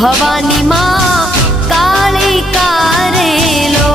ભવાની માં કાળી કારેલો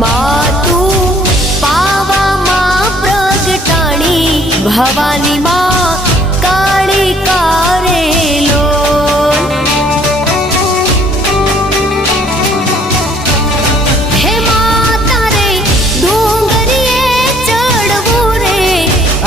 માતું પાવામાં પ્રગટાણી. ભવાની માં કાળી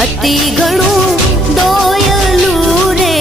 અતિ ઘણું દોયલું રે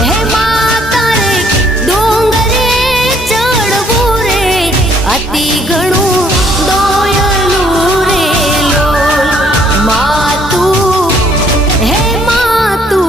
હે માતા રે ડુંગરીએ ચડવું અતિ ઘણું દોયલું રે માતું, હે માતુ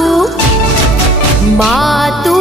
માતુ,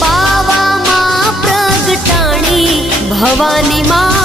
પાવામાં પ્રગટાણી ભવાની માં